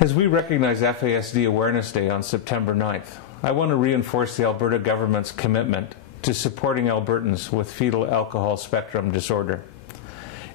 As we recognize FASD Awareness Day on September 9th, I want to reinforce the Alberta government's commitment to supporting Albertans with fetal alcohol spectrum disorder.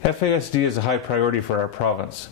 FASD is a high priority for our province.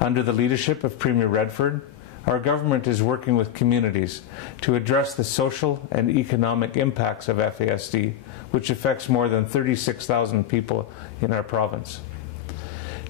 Under the leadership of Premier Redford, our government is working with communities to address the social and economic impacts of FASD, which affects more than 36,000 people in our province.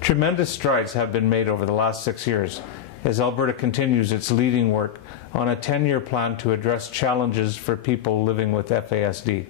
Tremendous strides have been made over the last six years as Alberta continues its leading work on a 10 year plan to address challenges for people living with FASD,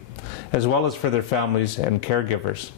as well as for their families and caregivers.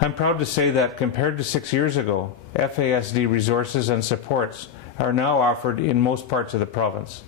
I'm proud to say that compared to six years ago, FASD resources and supports are now offered in most parts of the province,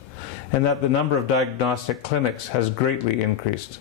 and that the number of diagnostic clinics has greatly increased.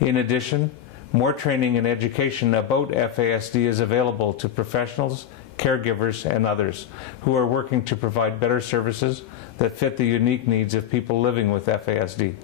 In addition, more training and education about FASD is available to professionals, caregivers, and others who are working to provide better services that fit the unique needs of people living with FASD.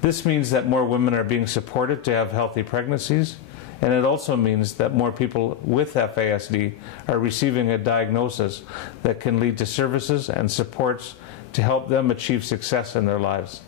This means that more women are being supported to have healthy pregnancies, and it also means that more people with FASD are receiving a diagnosis that can lead to services and supports to help them achieve success in their lives.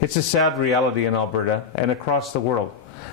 It's a sad reality in Alberta and across the world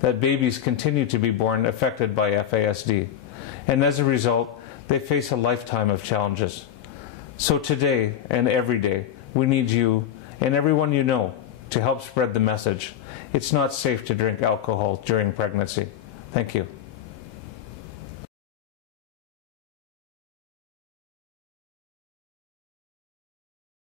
that babies continue to be born affected by FASD, and as a result, they face a lifetime of challenges. So today and every day, we need you and everyone you know to help spread the message. It's not safe to drink alcohol during pregnancy. Thank you.